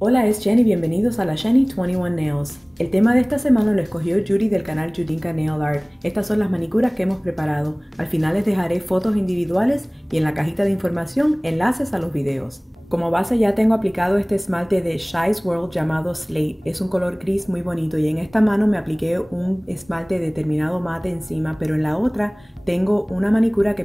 Hola, es Jenny, bienvenidos a la Jenny 21 Nails. El tema de esta semana lo escogió Judy del canal Judinka Nail Art. Estas son las manicuras que hemos preparado. Al final les dejaré fotos individuales y en la cajita de información enlaces a los videos. Como base ya tengo aplicado este esmalte de Shy's World llamado Slate. Es un color gris muy bonito y en esta mano me apliqué un esmalte determinado mate encima, pero en la otra tengo una manicura que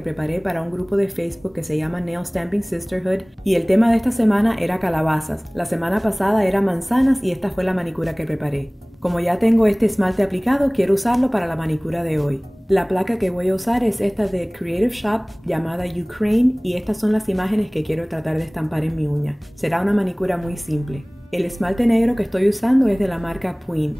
preparé para un grupo de Facebook que se llama Nail Stamping Sisterhood y el tema de esta semana era calabazas. La semana pasada era manzanas y esta fue la manicura que preparé. Como ya tengo este esmalte aplicado, quiero usarlo para la manicura de hoy. La placa que voy a usar es esta de Creative Shop llamada Ukraine y estas son las imágenes que quiero tratar de estampar en mi uña. Será una manicura muy simple. El esmalte negro que estoy usando es de la marca Puin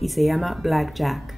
y se llama Blackjack.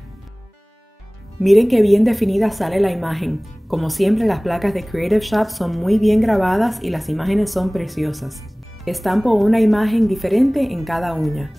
Miren qué bien definida sale la imagen. Como siempre las placas de Creative Shop son muy bien grabadas y las imágenes son preciosas. Estampo una imagen diferente en cada uña.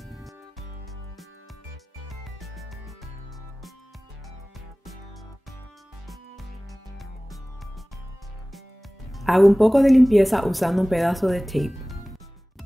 Hago un poco de limpieza usando un pedazo de tape.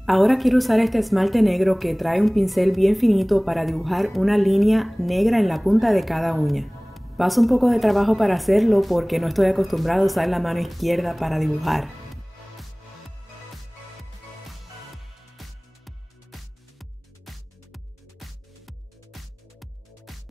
Ahora quiero usar este esmalte negro que trae un pincel bien finito para dibujar una línea negra en la punta de cada uña. Paso un poco de trabajo para hacerlo porque no estoy acostumbrado a usar la mano izquierda para dibujar.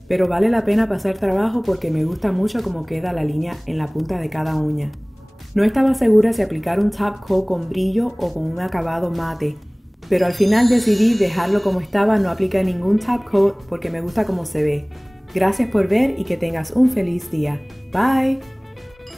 Pero vale la pena pasar trabajo porque me gusta mucho cómo queda la línea en la punta de cada uña. No estaba segura si aplicar un top coat con brillo o con un acabado mate, pero al final decidí dejarlo como estaba, no aplicar ningún top coat porque me gusta cómo se ve. Gracias por ver y que tengas un feliz día. Bye.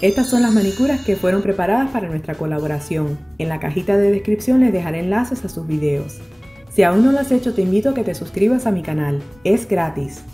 Estas son las manicuras que fueron preparadas para nuestra colaboración. En la cajita de descripción les dejaré enlaces a sus videos. Si aún no lo has hecho, te invito a que te suscribas a mi canal. Es gratis.